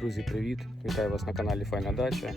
Друзі, привіт! Вітаю вас на каналі Файна Дача.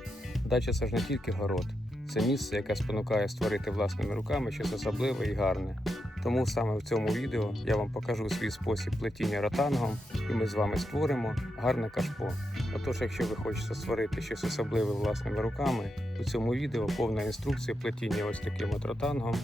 Дача це ж не тільки город, це місце, яке спонукає створити власними руками щось особливе і гарне. Тому саме в цьому відео я вам покажу свій спосіб плетіння ротангом, і ми з вами створимо гарне кашпо. Отож, якщо ви хочете створити щось особливе власними руками, у цьому відео повна інструкція плетіння ось таким от ротангом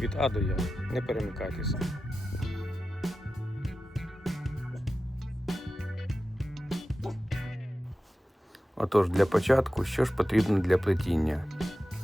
від А до Я. Не перемикайтеся. Отож, для початку, що ж потрібно для плетіння?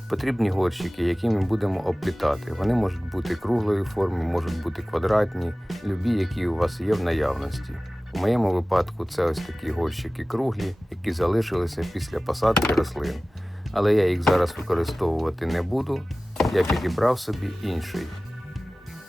Потрібні горщики, які ми будемо оплітати. Вони можуть бути круглої форми, можуть бути квадратні, любі, які у вас є в наявності. У моєму випадку це ось такі горщики круглі, які залишилися після посадки рослин. Але я їх зараз використовувати не буду. Я підібрав собі інший.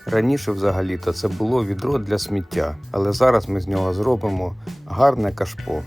Раніше взагалі-то це було відро для сміття, але зараз ми з нього зробимо гарне кашпо.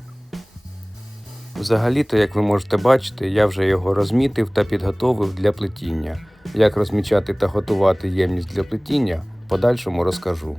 Взагалі-то, як ви можете бачити, я вже його розмітив та підготовив для плетіння. Як розмічати та готувати ємність для плетіння, подальшому розкажу.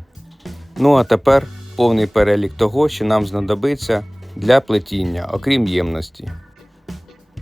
Ну а тепер повний перелік того, що нам знадобиться для плетіння, окрім ємності.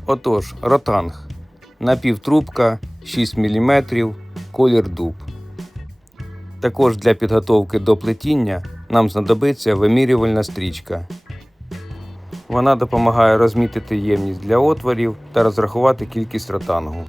Отож, ротанг. Напівтрубка 6 мм, колір дуб. Також для підготовки до плетіння нам знадобиться вимірювальна стрічка. Вона допомагає розмітити ємність для отворів та розрахувати кількість ротангу.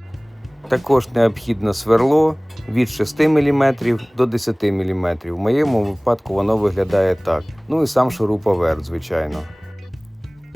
Також необхідно сверло від 6 мм до 10 мм. В моєму випадку воно виглядає так. Ну і сам шуруповерт, звичайно.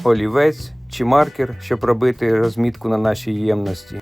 Олівець чи маркер, щоб робити розмітку на нашій ємності.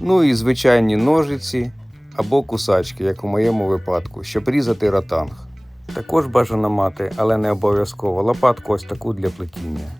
Ну і звичайні ножиці або кусачки, як у моєму випадку, щоб різати ротанг. Також бажано мати, але не обов'язково лопатку ось таку для плетіння.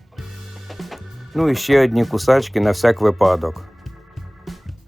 Ну і ще одні кусачки на всяк випадок.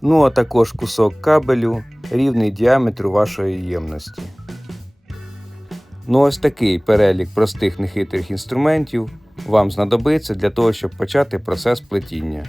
Ну а також кусок кабелю, рівний діаметру вашої ємності. Ну ось такий перелік простих нехитрих інструментів вам знадобиться для того, щоб почати процес плетіння.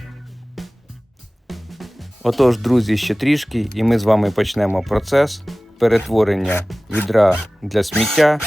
Отож, друзі, ще трішки, і ми з вами почнемо процес перетворення відра для сміття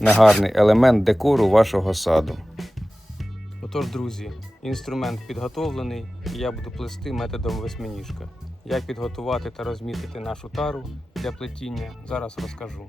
на гарний елемент декору вашого саду. Отож, друзі, інструмент підготовлений, і я буду плести методом восьминіжка. Як підготувати та розмітити нашу тару для плетіння, зараз розкажу.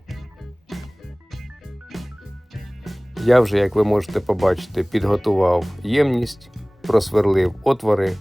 Я вже, як ви можете побачити, підготував ємність, просверлив отвори.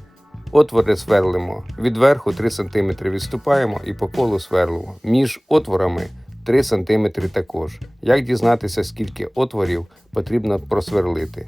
Отвори сверлимо від верху 3 см відступаємо і по колу сверлимо. Між отворами 3 см також. Як дізнатися, скільки отворів потрібно просверлити?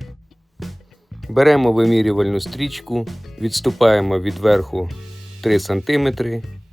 Беремо вимірювальну стрічку, відступаємо від верху 3 см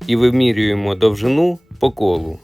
і вимірюємо довжину по колу.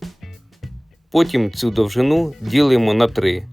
Потім цю довжину ділимо на 3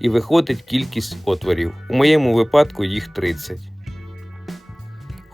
і виходить кількість отворів. У моєму випадку їх 30.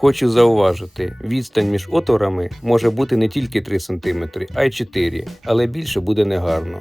Хочу зауважити, відстань між отворами може бути не тільки 3 см, а й 4, але більше буде негарно.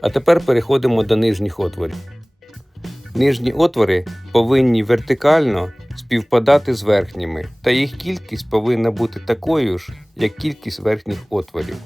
А тепер переходимо до нижніх отворів. Нижні отвори повинні вертикально співпадати з верхніми, та їх кількість повинна бути такою ж, як кількість верхніх отворів.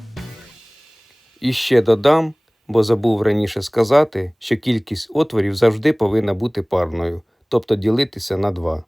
І ще додам, бо забув раніше сказати, що кількість отворів завжди повинна бути парною, тобто ділитися на 2.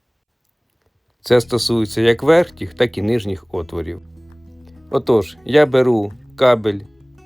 Це стосується як верхніх, так і нижніх отворів. Отож, я беру кабель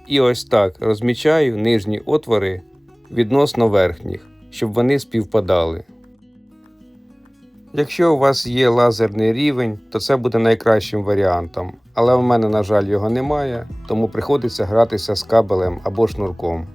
і ось так розмічаю нижні отвори відносно верхніх, щоб вони співпадали. Якщо у вас є лазерний рівень, то це буде найкращим варіантом, але в мене, на жаль, його немає, тому приходиться гратися з кабелем або шнурком.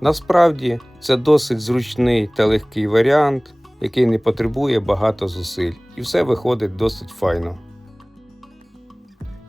Насправді це досить зручний та легкий варіант, який не потребує багато зусиль, і все виходить досить файно.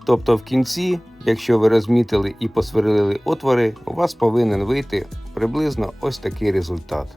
Тобто в кінці, якщо ви розмітили і посверлили отвори, у вас повинен вийти приблизно ось такий результат.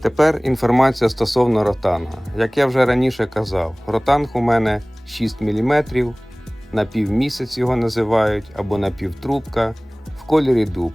Тепер інформація стосовно ротанга. Як я вже раніше казав, ротанг у мене 6 мм, на півмісяць його називають або напівтрубка в кольорі дуб.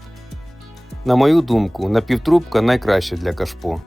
На мою думку, напівтрубка найкраще для кашпо.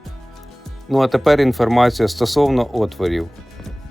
Ну а тепер інформація стосовно отворів.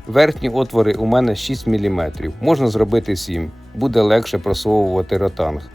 Верхні отвори у мене 6 мм, можна зробити 7, буде легше просовувати ротанг.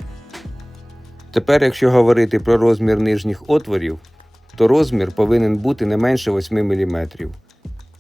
Тепер, якщо говорити про розмір нижніх отворів, то розмір повинен бути не менше 8 мм.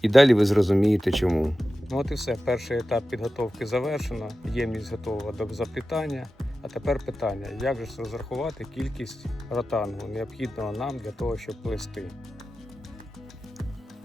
І далі ви зрозумієте чому. Ну от і все. Перший етап підготовки завершено, ємність готова до заплітання. А тепер питання: як же розрахувати кількість ротангу, необхідного нам для того, щоб плести?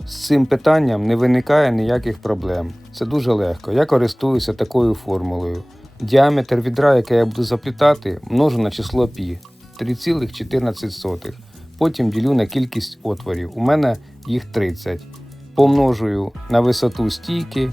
З цим питанням не виникає ніяких проблем. Це дуже легко. Я користуюся такою формулою. Діаметр відра, яке я буду заплітати, множу на число π 3,14. Потім ділю на кількість отворів. У мене їх 30. Помножую на висоту стійки,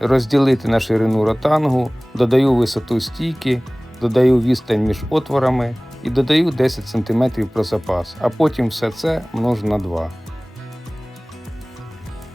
розділити на ширину ротангу, додаю висоту стійки, додаю відстань між отворами і додаю 10 см про запас, а потім все це множу на 2.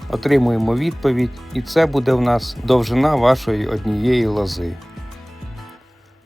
Отримуємо відповідь, і це буде в нас довжина вашої однієї лози.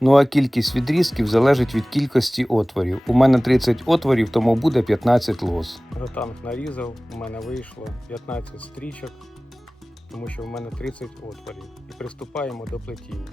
Ну а кількість відрізків залежить від кількості отворів. У мене 30 отворів, тому буде 15 лоз. Ротанг нарізав, у мене вийшло 15 стрічок, тому що в мене 30 отворів. І приступаємо до плетіння.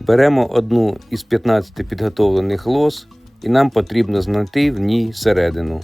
Беремо одну із 15 підготовлених лоз і нам потрібно знайти в ній середину.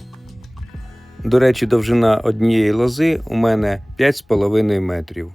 До речі, довжина однієї лози у мене 5,5 метрів.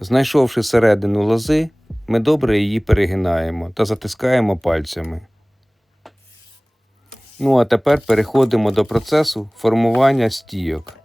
Знайшовши середину лози, ми добре її перегинаємо та затискаємо пальцями. Ну а тепер переходимо до процесу формування стійок.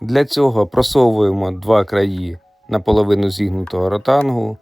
Для цього просовуємо два краї наполовину зігнутого ротангу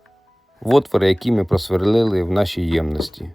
в отвори, які ми просверлили в нашій ємності.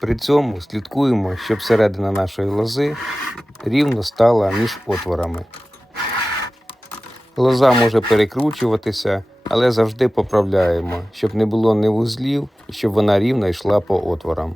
При цьому слідкуємо, щоб середина нашої лози рівно стала між отворами. Лоза може перекручуватися, але завжди поправляємо, щоб не було ні вузлів і щоб вона рівно йшла по отворам.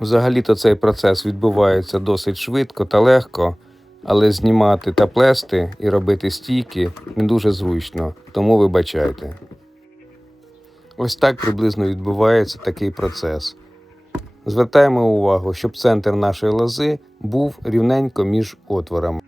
Взагалі-то цей процес відбувається досить швидко та легко, але знімати та плести і робити стійки не дуже зручно, тому вибачайте. Ось так приблизно відбувається такий процес. Звертаємо увагу, щоб центр нашої лози був рівненько між отворами.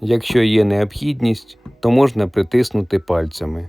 Якщо є необхідність, то можна притиснути пальцями.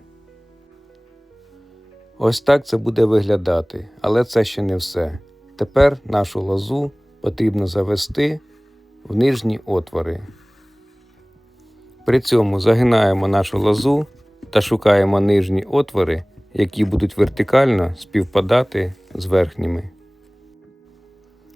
Ось так це буде виглядати, але це ще не все. Тепер нашу лозу потрібно завести в нижні отвори. При цьому загинаємо нашу лозу та шукаємо нижні отвори, які будуть вертикально співпадати з верхніми.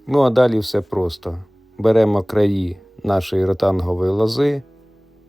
Ну а далі все просто. Беремо краї нашої ротангової лози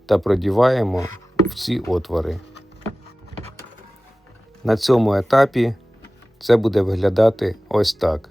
та продіваємо в ці отвори. На цьому етапі це буде виглядати ось так.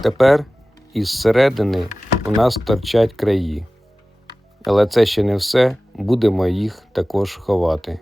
Тепер із середини у нас торчать краї. Але це ще не все, будемо їх також ховати.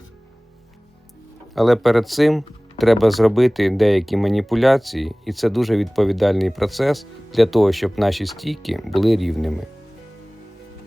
Але перед цим треба зробити деякі маніпуляції, і це дуже відповідальний процес для того, щоб наші стійки були рівними.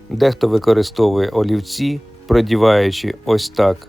Дехто використовує олівці, продіваючи ось так.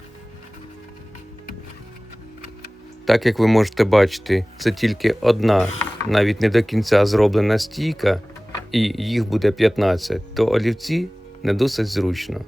Так як ви можете бачити, це тільки одна, навіть не до кінця зроблена стійка, і їх буде 15, то олівці не досить зручно.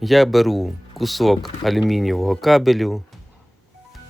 Я беру кусок алюмінієвого кабелю,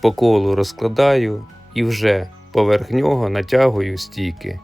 по колу розкладаю і вже поверх нього натягую стійки.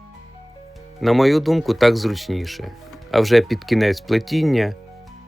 На мою думку, так зручніше. А вже під кінець плетіння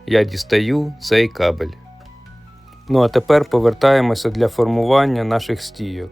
я дістаю цей кабель. Ну а тепер повертаємося для формування наших стійок.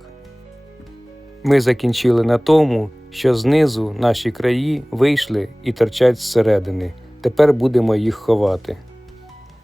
Ми закінчили на тому, що знизу наші краї вийшли і торчать зсередини. Тепер будемо їх ховати.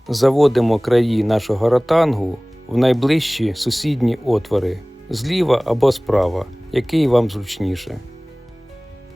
Заводимо краї нашого ротангу в найближчі сусідні отвори зліва або справа, який вам зручніше.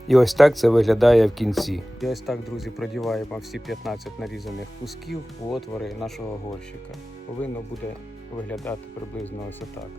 І ось так це виглядає в кінці. І ось так, друзі, продіваємо всі 15 нарізаних кусків у отвори нашого горщика. Повинно буде виглядати приблизно ось отак.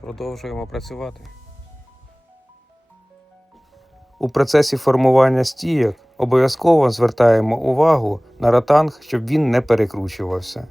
Продовжуємо працювати. У процесі формування стійок обов'язково звертаємо увагу на ротанг, щоб він не перекручувався.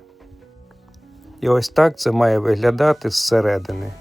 І ось так це має виглядати зсередини.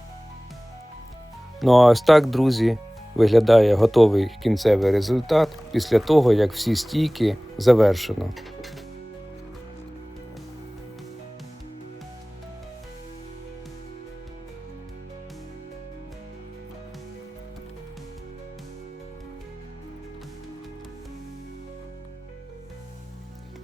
Ну а ось так, друзі, виглядає готовий кінцевий результат після того, як всі стійки завершено.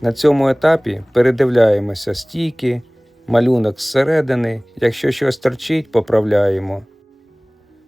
На цьому етапі передивляємося стійки, малюнок зсередини. Якщо щось торчить, поправляємо.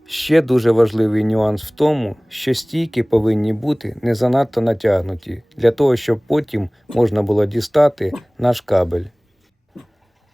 Ще дуже важливий нюанс в тому, що стійки повинні бути не занадто натягнуті, для того, щоб потім можна було дістати наш кабель.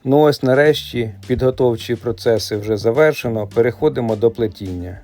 Ну ось нарешті підготовчі процеси вже завершено, переходимо до плетіння.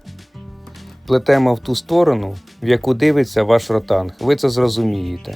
Плетемо в ту сторону, в яку дивиться ваш ротанг. Ви це зрозумієте.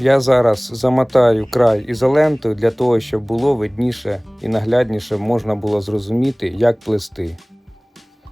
Я зараз замотаю край ізолентою для того, щоб було видніше і наглядніше можна було зрозуміти, як плести.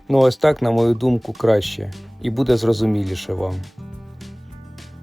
Ну, ось так, на мою думку, краще і буде зрозуміліше вам.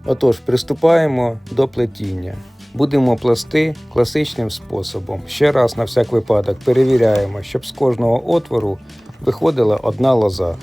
Отож, приступаємо до плетіння. Будемо плести класичним способом. Ще раз на всяк випадок перевіряємо, щоб з кожного отвору виходила одна лоза.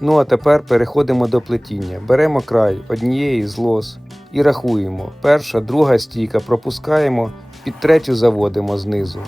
Ну а тепер переходимо до плетіння. Беремо край однієї з лоз і рахуємо. Перша, друга стійка пропускаємо, під третю заводимо знизу.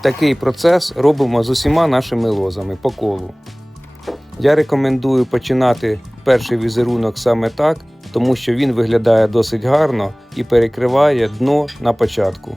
Такий процес робимо з усіма нашими лозами по колу. Я рекомендую починати перший візерунок саме так, тому що він виглядає досить гарно і перекриває дно на початку.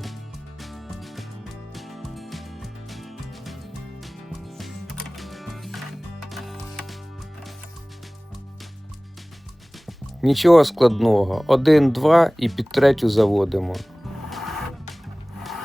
Нічого складного. Один, два і під третю заводимо.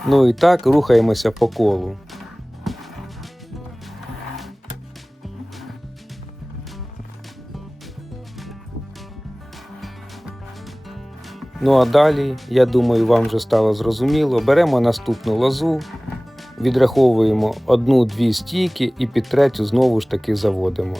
Ну і так рухаємося по колу. Ну а далі, я думаю, вам вже стало зрозуміло. Беремо наступну лозу, відраховуємо одну-дві стійки і під третю знову ж таки заводимо.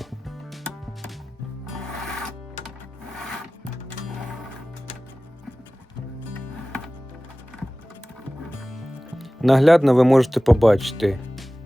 Наглядно ви можете побачити,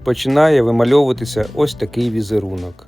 починає вимальовуватися ось такий візерунок.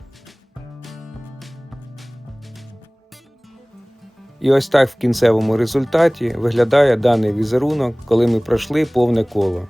І ось так в кінцевому результаті виглядає даний візерунок, коли ми пройшли повне коло.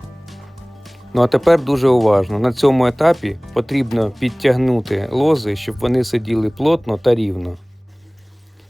Ну а тепер дуже уважно. На цьому етапі потрібно підтягнути лози, щоб вони сиділи плотно та рівно.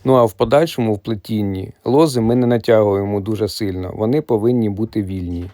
Ну а в подальшому в плетінні лози ми не натягуємо дуже сильно, вони повинні бути вільні.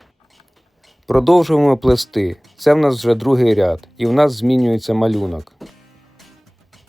Продовжуємо плести. Це в нас вже другий ряд, і в нас змінюється малюнок.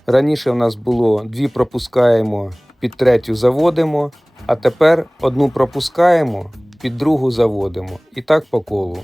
Раніше в нас було дві пропускаємо, під третю заводимо, а тепер одну пропускаємо, під другу заводимо. І так по колу.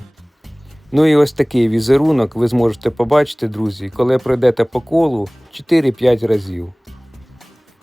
Ну і ось такий візерунок ви зможете побачити, друзі, коли пройдете по колу 4-5 разів.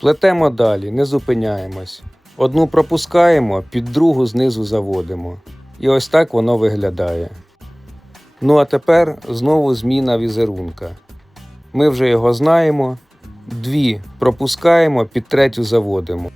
Плетемо далі, не зупиняємось. Одну пропускаємо, під другу знизу заводимо. І ось так воно виглядає. Ну а тепер знову зміна візерунка. Ми вже його знаємо. Дві пропускаємо, під третю заводимо.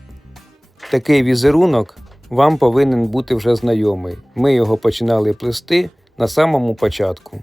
Такий візерунок вам повинен бути вже знайомий. Ми його починали плести на самому початку.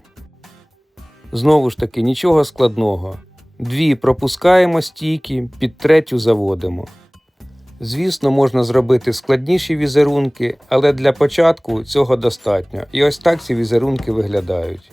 Знову ж таки, нічого складного. Дві пропускаємо стійки, під третю заводимо. Звісно, можна зробити складніші візерунки, але для початку цього достатньо. І ось так ці візерунки виглядають.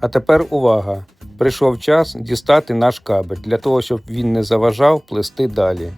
А тепер увага! Прийшов час дістати наш кабель для того, щоб він не заважав плести далі.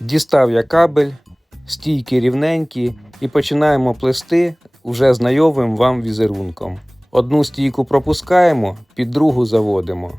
Дістав я кабель, стійки рівненькі і починаємо плести уже знайомим вам візерунком. Одну стійку пропускаємо, під другу заводимо.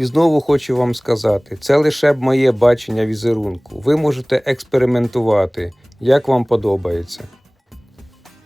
І знову хочу вам сказати, це лише б моє бачення візерунку. Ви можете експериментувати, як вам подобається.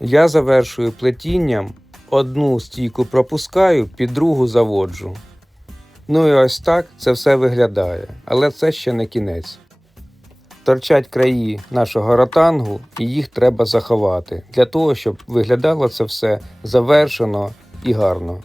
Я завершую плетінням, одну стійку пропускаю, під другу заводжу. Ну і ось так це все виглядає, але це ще не кінець. Торчать краї нашого ротангу і їх треба заховати, для того, щоб виглядало це все завершено і гарно.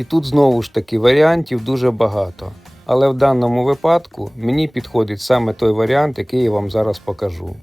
І тут знову ж таки варіантів дуже багато. Але в даному випадку мені підходить саме той варіант, який я вам зараз покажу.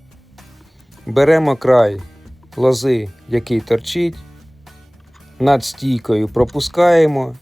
Беремо край лози, який торчить, над стійкою пропускаємо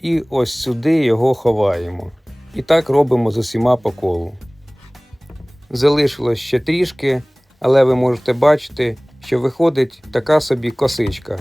і ось сюди його ховаємо. І так робимо з усіма по колу. Залишилось ще трішки, Але ви можете бачити, що виходить така собі косичка.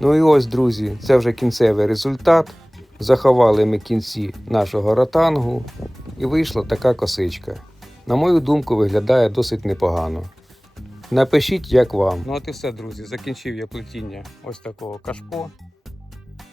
Ну і ось, друзі, це вже кінцевий результат. Заховали ми кінці нашого ротангу і вийшла така косичка. На мою думку, виглядає досить непогано. Напишіть, як вам. Ну от і все, друзі. Закінчив я плетіння ось такого кашпо.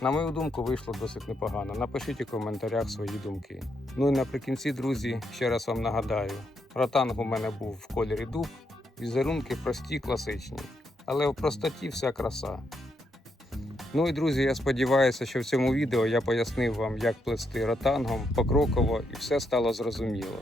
На мою думку, вийшло досить непогано. Напишіть у коментарях свої думки. Ну і наприкінці, друзі, ще раз вам нагадаю: ротанг у мене був в кольорі дуб, візерунки прості, класичні. Але в простоті вся краса. Ну і друзі, я сподіваюся, що в цьому відео я пояснив вам, як плести ротангом покроково і все стало зрозуміло.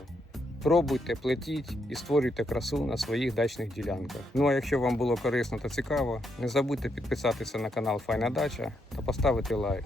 Пробуйте, плетіть і створюйте красу на своїх дачних ділянках. Ну а якщо вам було корисно та цікаво, не забудьте підписатися на канал Файна Дача та поставити лайк.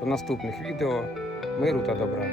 До наступних відео. Миру та добра!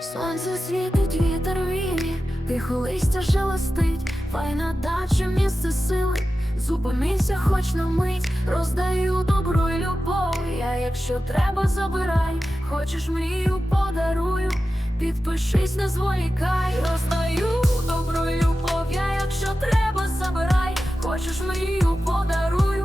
Сонце світить, вітер віє, тихо листя шелестить, файна дача, місце сили. Зупинися хоч на мить, роздаю добро й любов. Я, якщо треба, забирай, хочеш мрію, подарую. Підпишись, не зволікай, роздаю добро й любов. Я, якщо треба, забирай, хочеш мрію, подарую.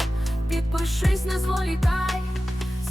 Підпишись, не зволікай.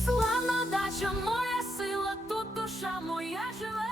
Славна дача, моя сила, тут душа моя живе.